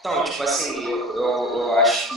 Então, tipo assim, eu, eu, eu acho que.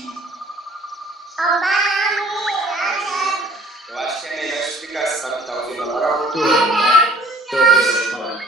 Eu acho que é a melhor explicação que tá ouvindo agora. Tudo, né? Tudo, falando.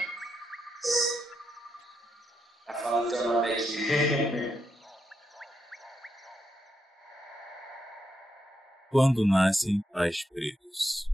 Tá falando teu nome aqui. Quando nascem pais pretos.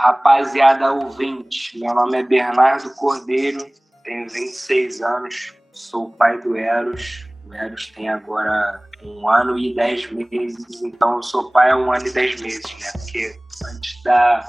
Rapaziada ouvinte, meu nome é Bernardo Cordeiro, tenho 26 anos, sou pai do Eros. O Eros tem agora um ano e 10 meses, então eu sou pai há um ano e 10 meses, né? Porque antes, da,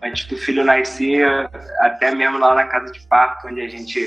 antes do filho nascer, até mesmo lá na casa de parto, onde a gente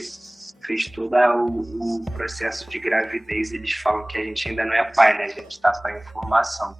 fez todo o, o processo de gravidez, eles falam que a gente ainda não é pai, né? A gente está pai em formação.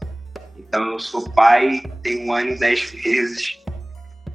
Então eu sou pai, tenho um ano e 10 meses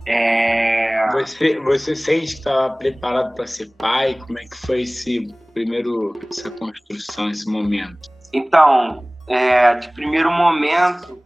é... Você, você sente que estava preparado para ser pai? Como é que foi esse primeiro, essa construção, esse momento? Então, é, de primeiro momento,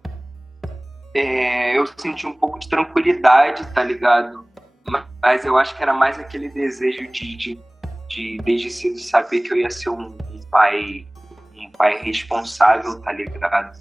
é, eu senti um pouco de tranquilidade, tá ligado? Mas eu acho que era mais aquele desejo de, de, de desde cedo saber que eu ia ser um, um pai, um pai responsável, tá ligado?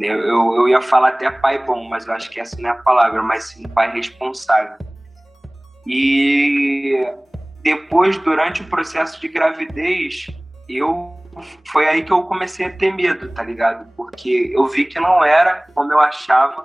Eu, eu, eu, ia falar até pai bom, mas eu acho que essa não é a palavra, mas sim pai responsável. E depois, durante o processo de gravidez, eu foi aí que eu comecei a ter medo, tá ligado? Porque eu vi que não era como eu achava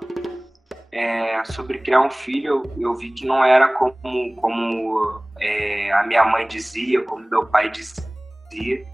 é, sobre criar um filho, eu, eu, vi que não era como, como é, a minha mãe dizia, como meu pai dizia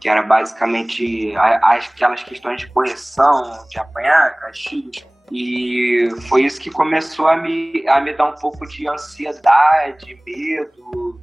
que era basicamente aquelas questões de correção, de apanhar, castigos. E foi isso que começou a me, a me dar um pouco de ansiedade, medo,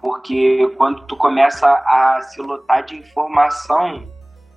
porque quando tu começa a se lotar de informação,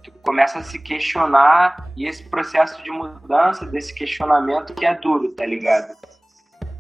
tu começa a se questionar e esse processo de mudança desse questionamento que é duro, tá ligado?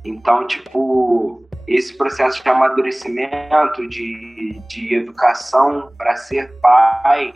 Então, tipo, esse processo de amadurecimento, de, de educação para ser pai,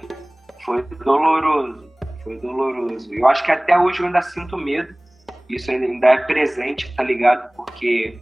foi doloroso. Foi doloroso. Eu acho que até hoje eu ainda sinto medo. Isso ainda é presente, tá ligado? Porque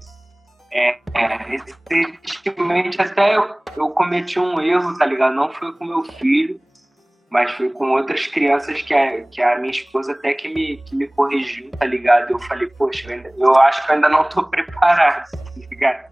é, é, recentemente até eu, eu cometi um erro, tá ligado? Não foi com meu filho, mas foi com outras crianças que a, que a minha esposa até que me, que me corrigiu, tá ligado? Eu falei, poxa, eu, ainda, eu acho que eu ainda não tô preparado, tá ligado?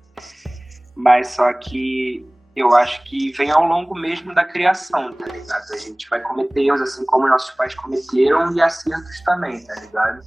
Mas só que eu acho que vem ao longo mesmo da criação, tá ligado? A gente vai cometer erros assim como nossos pais cometeram e acertos também, tá ligado?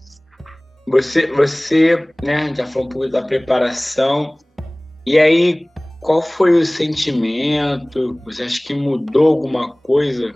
Você, você, né, já falou um pouco da preparação. E aí, qual foi o sentimento? Você acha que mudou alguma coisa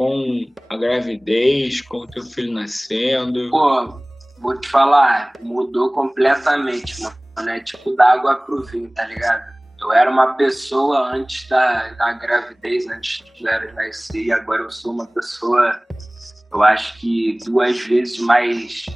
com a gravidez, com o teu filho nascendo? Pô, vou te falar, mudou completamente, mano. É tipo da água pro vinho, tá ligado? Eu era uma pessoa antes da, da gravidez, antes de nascer, e agora eu sou uma pessoa, eu acho que duas vezes mais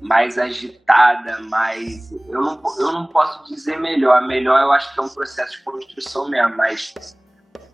mais agitada, mais. Eu não, eu não posso dizer melhor. Melhor eu acho que é um processo de construção mesmo, mas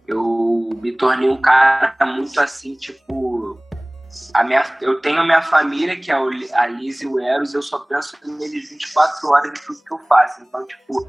eu me tornei um cara muito assim, tipo. A minha, eu tenho a minha família, que é a Liz e o Eros, eu só penso neles 24 horas em tudo que eu faço. Então, tipo,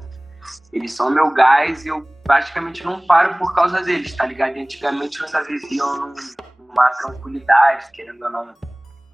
eles são meu gás e eu praticamente não paro por causa deles, tá ligado? E antigamente eu ainda vivia num, numa tranquilidade, querendo ou não.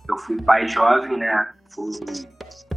Eu fui pai jovem, né? Fui,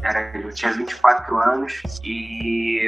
era, eu tinha 24 anos e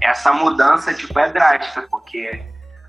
essa mudança, tipo, é drástica, porque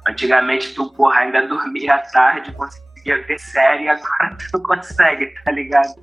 Antigamente tu, porra, ainda dormia à tarde, conseguia ver série, agora tu não consegue, tá ligado?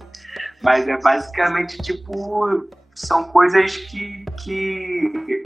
Mas é basicamente tipo. São coisas que. que...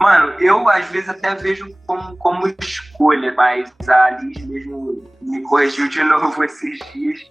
Mano, eu às vezes até vejo como, como escolha, mas a Liz mesmo me corrigiu de novo esses dias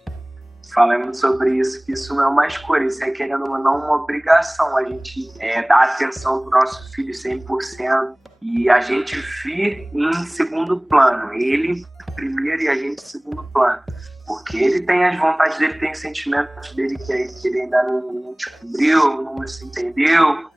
falando sobre isso, que isso não é uma escolha, isso é querendo ou não uma obrigação, a gente é, dar atenção pro nosso filho 100%, e a gente vir em segundo plano, ele em primeiro e a gente em segundo plano. Porque ele tem as vontades dele, tem os sentimentos dele que, que ele ainda não, descobriu, não se entendeu,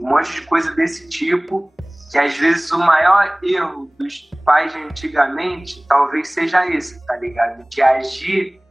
um monte de coisa desse tipo, que às vezes o maior erro dos pais antigamente talvez seja esse, tá ligado? De agir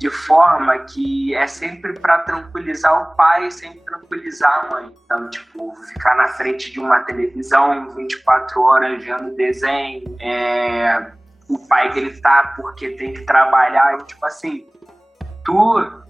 de forma que é sempre para tranquilizar o pai, sempre tranquilizar a mãe. Então, tipo, ficar na frente de uma televisão 24 horas vendo desenho, é, o pai gritar porque tem que trabalhar, tipo assim, tu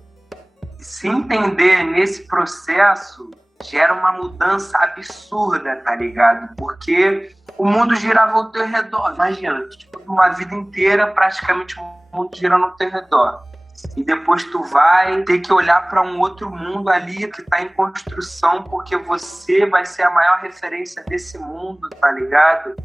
se entender nesse processo gera uma mudança absurda, tá ligado? Porque o mundo girava ao teu redor. Imagina, tipo, uma vida inteira praticamente o mundo girando ao teu redor e depois tu vai ter que olhar para um outro mundo ali que está em construção, porque você vai ser a maior referência desse mundo, tá ligado?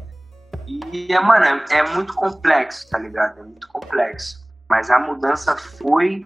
E, mano, é, muito complexo, tá ligado? É muito complexo. Mas a mudança foi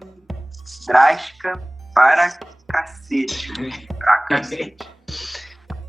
drástica para cacete. Pra cacete.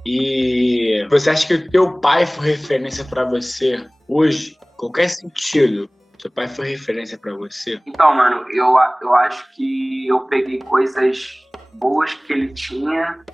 E você acha que o teu pai foi referência para você hoje? Qualquer sentido? Seu pai foi referência para você? Então, mano, eu, eu acho que eu peguei coisas boas que ele tinha,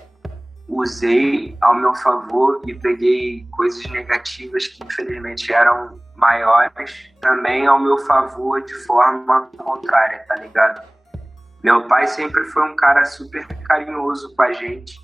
usei ao meu favor e peguei coisas negativas que infelizmente eram maiores também ao meu favor de forma contrária, tá ligado? Meu pai sempre foi um cara super carinhoso com a gente.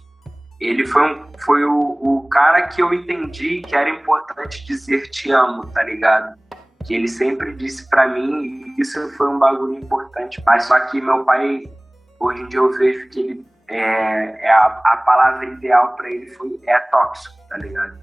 Ele foi, um, foi o, o cara que eu entendi que era importante dizer te amo, tá ligado? Que ele sempre disse para mim, isso foi um bagulho importante. Mas só que meu pai, hoje em dia eu vejo que ele é, é a, a, palavra ideal para ele foi é tóxico, tá ligado?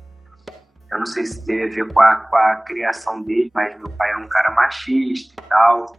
Eu não sei se teve a ver com a, com a criação dele, mas meu pai é um cara machista e tal.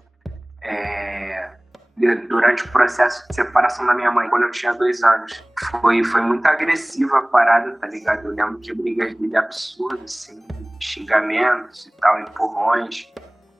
É, durante o processo de separação da minha mãe, quando eu tinha dois anos, foi, foi muito agressiva a parada, tá ligado? Eu lembro de brigas dele absurdas, assim, xingamentos e tal, empurrões,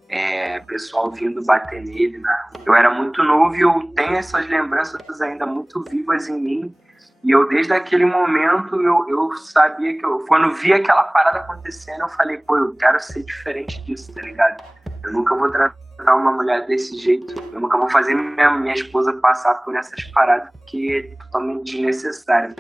é, pessoal vindo bater nele na rua. Eu era muito novo e eu tenho essas lembranças ainda muito vivas em mim. E eu, desde aquele momento, eu, eu sabia que eu, quando vi aquela parada acontecendo, eu falei, pô, eu quero ser diferente disso, tá ligado? Eu nunca vou tratar uma mulher desse jeito. Eu nunca vou fazer minha, minha esposa passar por essas paradas, porque é totalmente desnecessário.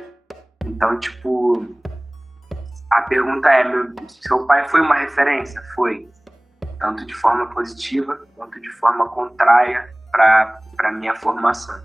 Então, tipo, a pergunta é: meu, seu pai foi uma referência? Foi. Tanto de forma positiva quanto de forma contrária para minha formação.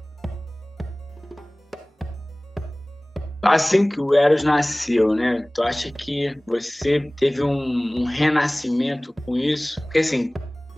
Assim que o Eros nasceu, né? Tu acha que você teve um, um renascimento com isso? Porque assim,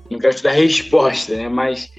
não quero te dar resposta, né? Mas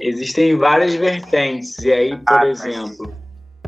existem várias vertentes. E aí, por ah, exemplo,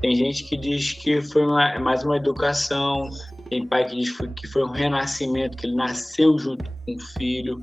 tem gente que diz que foi uma, mais uma educação, tem pai que diz que foi um renascimento, que ele nasceu junto com o filho.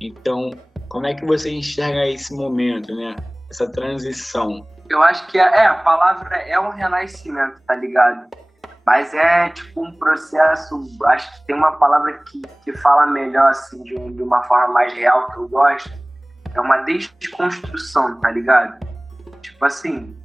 Então, como é que você enxerga esse momento, né? Essa transição? Eu acho que é, a palavra é um renascimento, tá ligado? Mas é tipo um processo, acho que tem uma palavra que, que fala melhor, assim, de, de uma forma mais real que eu gosto. É uma desconstrução, tá ligado? Tipo assim,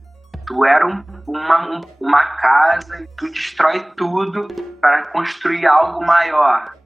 tu era um, uma, uma casa e tu destrói tudo para construir algo maior.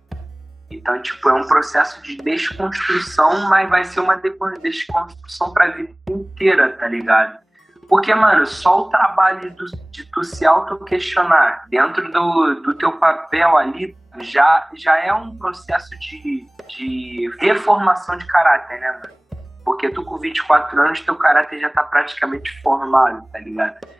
Então, tipo, é um processo de desconstrução, mas vai ser uma desconstrução para a vida inteira, tá ligado? Porque, mano, só o trabalho do, de tu se auto-questionar dentro do, do teu papel ali já, já é um processo de, de reformação de caráter, né, mano? Porque tu com 24 anos, teu caráter já tá praticamente formado, tá ligado?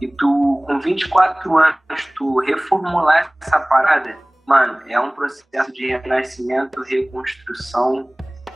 E tu, com 24 anos, tu reformular essa parada, mano, é um processo de renascimento, reconstrução,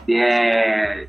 é...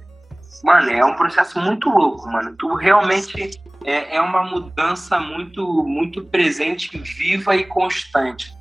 Mano, é um processo muito louco, mano. Tu realmente é, é uma mudança muito, muito presente, viva e constante.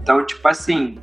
Então, tipo assim,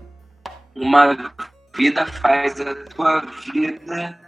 uma vida faz a tua vida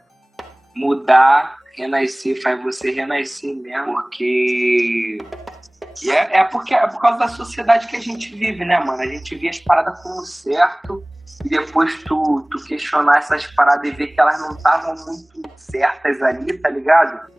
mudar, renascer, faz você renascer mesmo, porque. É, é, porque, é por causa da sociedade que a gente vive, né, mano? A gente vê as paradas como certo e depois tu, tu questionar essas paradas e ver que elas não estavam muito certas ali, tá ligado?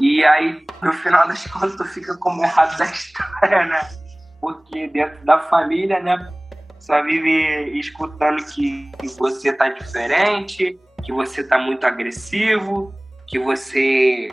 E aí, no final das contas, tu fica como errado da história, né? Porque dentro da família, né, só vive escutando que você tá diferente, que você tá muito agressivo, que você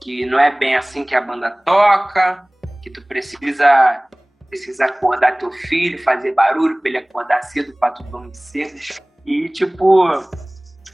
que não é bem assim que a banda toca, que tu precisa precisa acordar teu filho, fazer barulho para ele acordar cedo para tu dormir cedo. E tipo,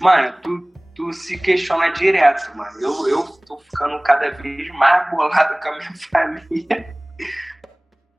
mano, tu tu se questiona direto, mano. Eu, eu tô ficando cada vez mais bolado com a minha família.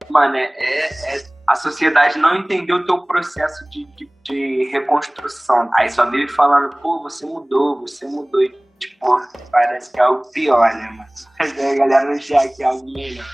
Mano, é, é, é a sociedade não entendeu o teu processo de, de, de, reconstrução. Aí só vive falando, pô, você mudou, você mudou. E, tipo, parece que é o pior, né, mano? Mas a galera não já que é algo melhor.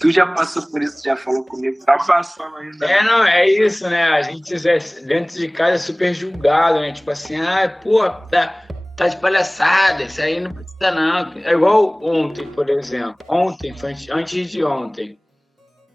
Tu já passou por isso, já falou comigo, tá passando ainda. É, não, é isso, né? A gente é, dentro de casa é super julgado, né? Tipo assim, ah, pô, tá, tá de palhaçada, isso aí não precisa não. É igual ontem, por exemplo. Ontem, foi antes de ontem.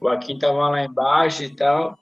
O Joaquim tava lá embaixo e tal.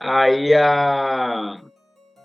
Aí a.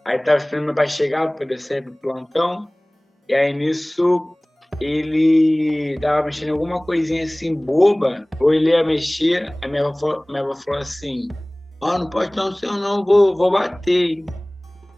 Aí tava esperando meu pai chegar para sair pro plantão. E aí nisso ele tava mexendo em alguma coisinha assim boba, ou ele ia mexer, a minha avó, minha avó falou assim, ó, oh, não pode não, senhor não, vou, vou bater.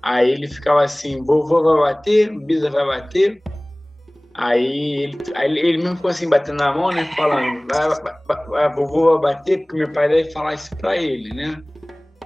Aí ele ficava assim, vovô vai bater, Bisa vai bater. Aí ele, aí ele mesmo ficou assim, batendo na mão, né? Falando, vai, vai, vai, vovô vai bater, porque meu pai deve falar isso pra ele, né?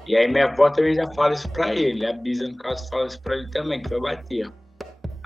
E aí minha avó também já fala isso pra ele. A Bisa, no caso, fala isso pra ele também, que vai bater.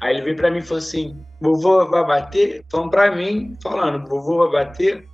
Aí ele veio pra mim e falou assim, vovô vai bater? Falando pra mim, falando, vovô vai bater?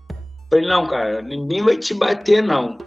Falei, não, cara, ninguém vai te bater, não.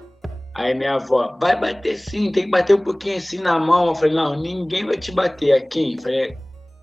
Aí minha avó, vai bater sim, tem que bater um pouquinho assim na mão. Eu falei, não, ninguém vai te bater aqui. Falei,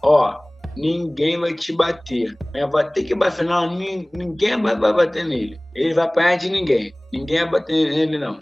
ó, ninguém vai te bater. Minha avó tem que bater, não, ninguém vai, vai bater nele. Ele vai apanhar de ninguém. Ninguém vai bater nele, não.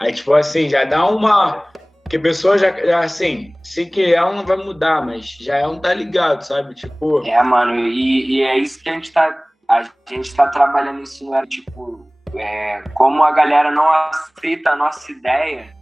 Aí, tipo assim, já dá uma. Porque a pessoa já, já assim, se que ela não vai mudar, mas já é um tá ligado, sabe? Tipo. É, mano, e, e é isso que a gente tá. A gente tá trabalhando isso, não era tipo é, como a galera não aceita a nossa ideia,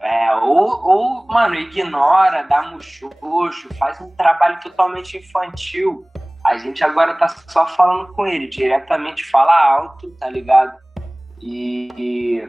é, ou, ou, mano, ignora, dá muxoxo, faz um trabalho totalmente infantil. A gente agora tá só falando com ele, diretamente fala alto, tá ligado? E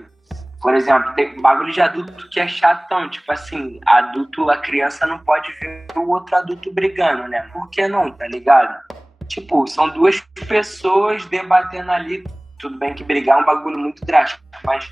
por exemplo, tem bagulho de adulto que é chatão, tipo assim, adulto, a criança não pode ver o outro adulto brigando, né? Por que não, tá ligado? Tipo, são duas pessoas debatendo ali tudo bem que brigar é um bagulho muito drástico, mas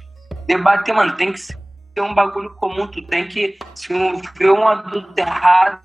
debater, mano, tem que ser um bagulho comum. Tu tem que, se um, vê um adulto errado,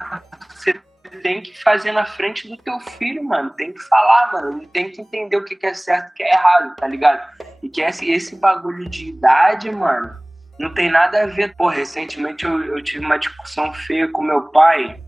você tem que fazer na frente do teu filho, mano. Tem que falar, mano. Ele tem que entender o que é certo e o que é errado, tá ligado? E que esse, esse bagulho de idade, mano, não tem nada a ver. Pô, recentemente eu, eu tive uma discussão feia com meu pai,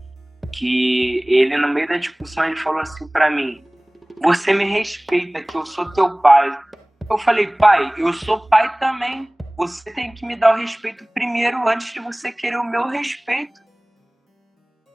que ele, no meio da discussão, ele falou assim para mim: Você me respeita, que eu sou teu pai. Eu falei, pai, eu sou pai também. Você tem que me dar o respeito primeiro antes de você querer o meu respeito.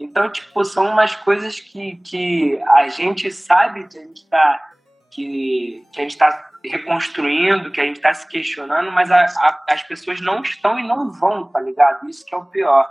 Então, tipo, são umas coisas que, que a gente sabe que a gente está que, que a gente está reconstruindo, que a gente está se questionando, mas a, a, as pessoas não estão e não vão, tá ligado? Isso que é o pior.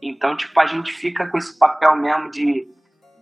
Então, tipo, a gente fica com esse papel mesmo de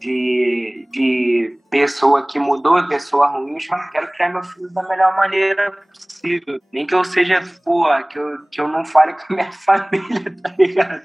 de, de pessoa que mudou, pessoa ruim, mas quero criar meu filho da melhor maneira possível. Nem que eu seja, pô, que eu, que eu não fale com a minha família, tá ligado?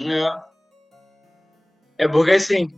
É. É porque assim,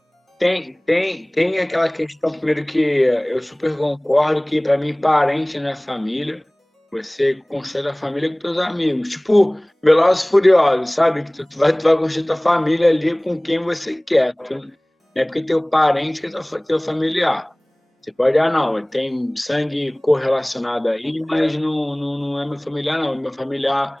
tem, tem, tem aquela questão, primeiro, que eu super concordo que para mim parente não é família. Você constrói a família com teus amigos. Tipo, Velozes Furiosos, sabe? Que tu, tu, vai, tu vai construir tua família ali com quem você quer. Tu, não é porque teu parente que é teu familiar. Você pode, ah, não, tem sangue correlacionado aí, mas não, não, não é meu familiar, não. Meu familiar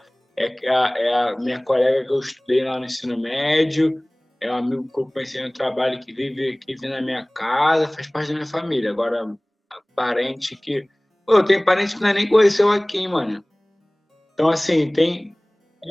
é, é, a, é a minha colega que eu estudei lá no ensino médio, é um amigo que eu conheci no trabalho que vive, que vive na minha casa, faz parte da minha família. Agora, parente que. Pô, eu tenho parente que não é nem conheceu aqui, mano. Então, assim, tem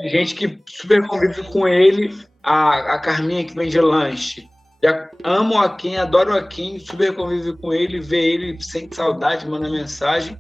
gente que super convive com ele, a, a Carminha que vende lanche já amo o Akin, adoro o Akin, super convivo com ele, vê ele, sente saudade, manda mensagem.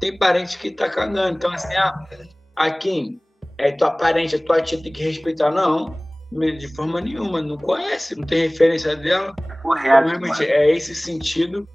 Tem parente que tá cagando. Então, assim, ah, Akin, é tua parente, a tua tia tem que respeitar. Não, de forma nenhuma, não conhece, não tem referência dela. Correto. Então, realmente, é esse sentido.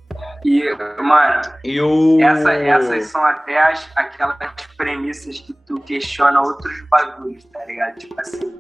E, mano, e o... Essa, essas são até as, aquelas premissas que tu questiona outros bagulhos, tá ligado? Tipo assim,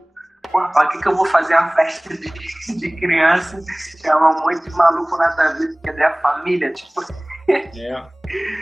o que, que eu vou fazer uma festa de, de criança, chamar um monte de maluco na tua vida, que é a família, tipo. É.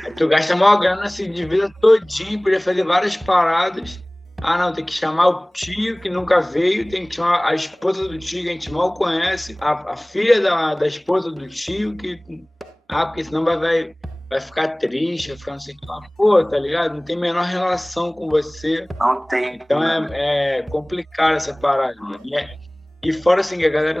Aí tu gasta maior grana, se assim, divida todinho, podia fazer várias paradas. Ah, não, tem que chamar o tio que nunca veio, tem que chamar a esposa do tio que a gente mal conhece, a, a filha da, da esposa do tio que. Ah, porque senão vai, vai, vai ficar triste, vai ficar não sei o que lá. Pô, tá ligado? Não tem menor relação com você. Não tem. Então é, é complicado essa parada. E, é, e fora assim, que a galera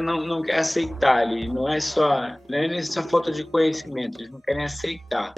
não, não quer aceitar ali. Não é só. Não é nem só falta de conhecimento, eles não querem aceitar.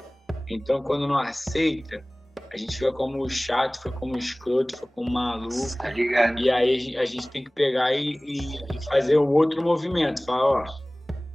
Então, quando não aceita, a gente fica como chato, fica como escroto, fica como maluco. Tá ligado? E aí a gente tem que pegar e, e, fazer o outro movimento. Falar, ó,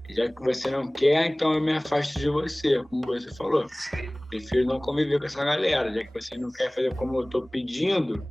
já que você não quer, então eu me afasto de você, como você falou. Prefiro não conviver com essa galera. Já que você não quer fazer como eu tô pedindo,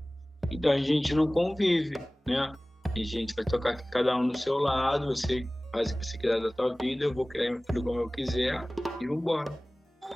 então a gente não convive, né? E a gente vai tocar aqui cada um no seu lado, você faz o que você quiser da sua vida, eu vou criar tudo como eu quiser e vambora.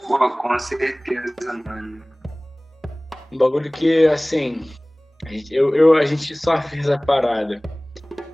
Pô, com certeza, mano. Um bagulho que, assim, a gente, eu, eu, a gente só fez a parada.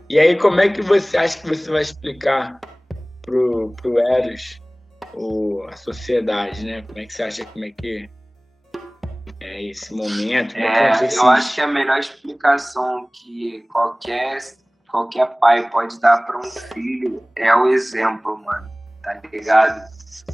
E aí, como é que você acha que você vai explicar pro, pro Eros o, a sociedade, né? Como é que você acha como é que é esse momento? É, é eu acho que a melhor explicação que qualquer, qualquer pai pode dar para um filho é o exemplo, mano. Tá ligado?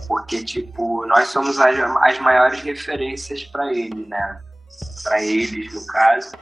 Porque, tipo, nós somos as, as maiores referências para ele, né? Para eles, no caso.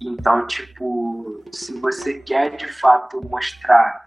Então, tipo, se você quer de fato mostrar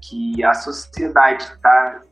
que a sociedade tá,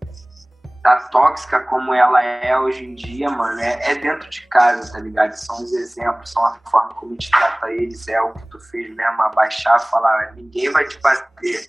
tá tóxica como ela é hoje em dia, mano, é, é, dentro de casa, tá ligado? São os exemplos, são a forma como a gente trata eles, é o que tu fez mesmo, abaixar, falar, ninguém vai te bater,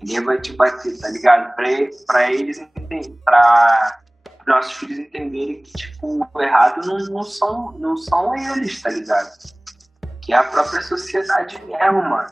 ninguém vai te bater, tá ligado? Pra, pra eles pra nossos filhos entenderem que, tipo, o errado não, não, são, não são eles, tá ligado? Que é a própria sociedade mesmo, mano.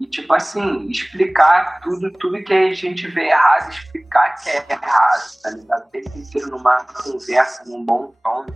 E, tipo assim, explicar tudo, tudo que a gente vê errado, explicar que é errado, tá ligado? O tempo inteiro numa conversa, num bom tom.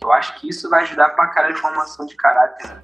Eu acho que isso vai ajudar pra cara a formação de caráter, né?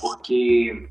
Porque,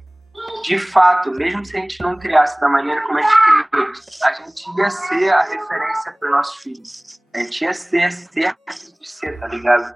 de fato, mesmo se a gente não criasse da maneira como a gente criou, a gente ia ser a referência para nossos filhos. A gente ia ser certo de ser, tá ligado?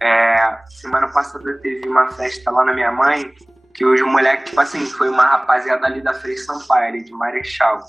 É, semana passada teve uma festa lá na minha mãe que os moleques, tipo assim, foi uma rapaziada ali da Frei Sampaio, ali de Marechal.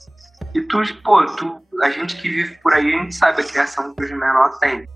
E tu, pô, tu, a gente que vive por aí, a gente sabe a criação que os menores têm.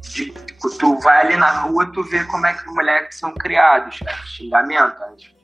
De, tipo, tu vai ali na rua, tu vê como é que os moleques são criados, cara. Xingamento,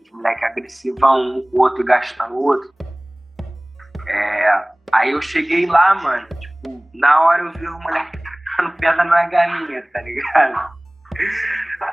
os moleques agressivos um, o outro gastando o outro. É, aí eu cheguei lá, mano, tipo, na hora eu vi o moleque tacando pedra na galinha, tá ligado?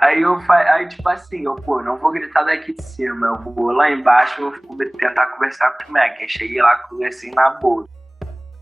Aí eu aí, tipo assim, eu, pô, não vou gritar daqui de cima, eu vou lá embaixo, eu vou tentar conversar com o Mac. Aí cheguei lá, conversei na boa.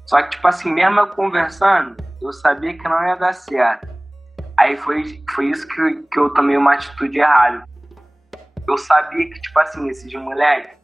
Só que, tipo assim, mesmo eu conversando, eu sabia que não ia dar certo. Aí foi, foi isso que, que eu tomei uma atitude errada. Eu sabia que, tipo assim, esses moleques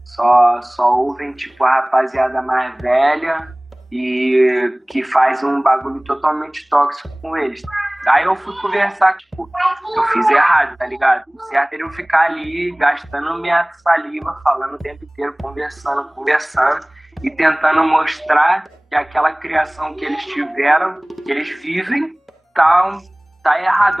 só, só ouvem, tipo, a rapaziada mais velha e que faz um bagulho totalmente tóxico com eles. Aí eu fui conversar, tipo, eu fiz errado, tá ligado? O certo era eu ficar ali gastando minha saliva, falando o tempo inteiro, conversando, conversando e tentando mostrar que aquela criação que eles tiveram, que eles vivem, tá, tá errado,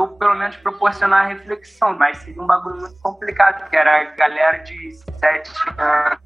ou pelo menos proporcionar reflexão. Mas seria um bagulho muito complicado, porque era a galera de 7 anos,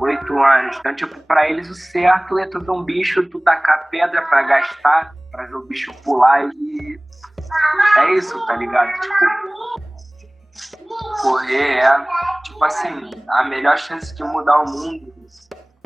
8 anos. Então, tipo, pra eles o certo é tu ver um bicho, tu tacar pedra pra gastar pra ver o bicho pular e. É isso, tá ligado? Tipo, correr é, tipo assim, a melhor chance de mudar o mundo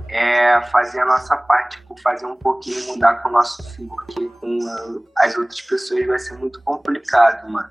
é fazer a nossa parte, tipo, fazer um pouquinho mudar com o nosso filho, porque com as outras pessoas vai ser muito complicado, mano.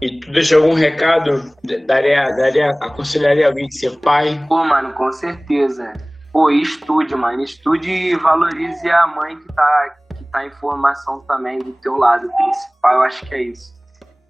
E tu deixa algum recado? Daria, daria, aconselharia alguém de ser pai? Pô, mano, com certeza pô, estude, mano. Estude e valorize a mãe que tá, que tá em formação também do teu lado principal. Eu acho que é isso.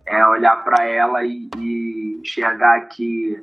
É olhar para ela e, e, enxergar que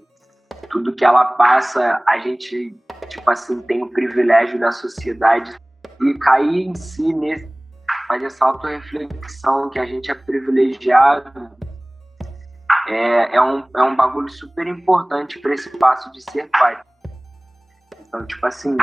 tudo que ela passa, a gente, tipo assim, tem o privilégio da sociedade e cair em si nesse, fazer essa auto-reflexão que a gente é privilegiado é, é, um, é um bagulho super importante para esse passo de ser pai. Então, tipo assim,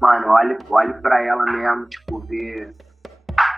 mano, olhe, olhe pra ela mesmo, tipo, vê,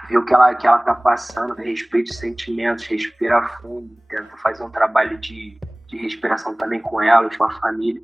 vê o que ela, que ela tá passando, respeita os sentimentos, respira fundo, tenta fazer um trabalho de, de respiração também com ela, com a família.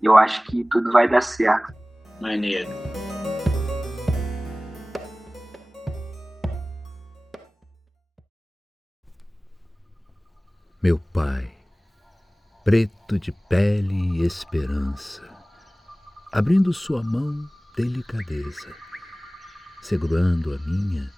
E eu acho que tudo vai dar certo. Maneiro. Meu pai, preto de pele e esperança, abrindo sua mão, delicadeza, segurando a minha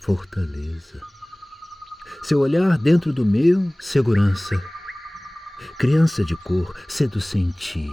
fortaleza. Seu olhar dentro do meu, segurança. Criança de cor, cedo senti,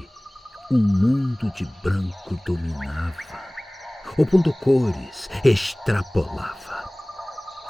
um mundo de branco dominava, opondo cores, extrapolava.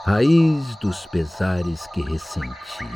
Raiz dos pesares que ressenti,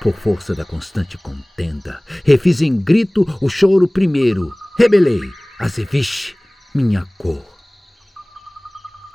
por força da constante contenda, refiz em grito o choro primeiro, rebelei, azeviche, minha cor.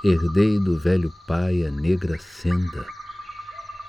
Herdei do velho pai a negra senda,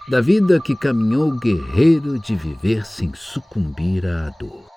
da vida que caminhou guerreiro de viver sem sucumbir à dor.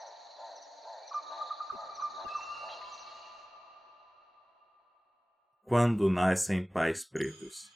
Quando nascem pais pretos.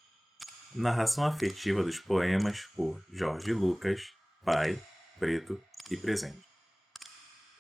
Narração afetiva dos poemas por Jorge Lucas, Pai, Preto e Presente.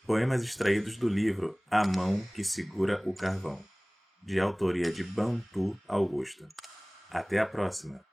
Poemas extraídos do livro A Mão que Segura o Carvão, de autoria de Bantu Augusto. Até a próxima!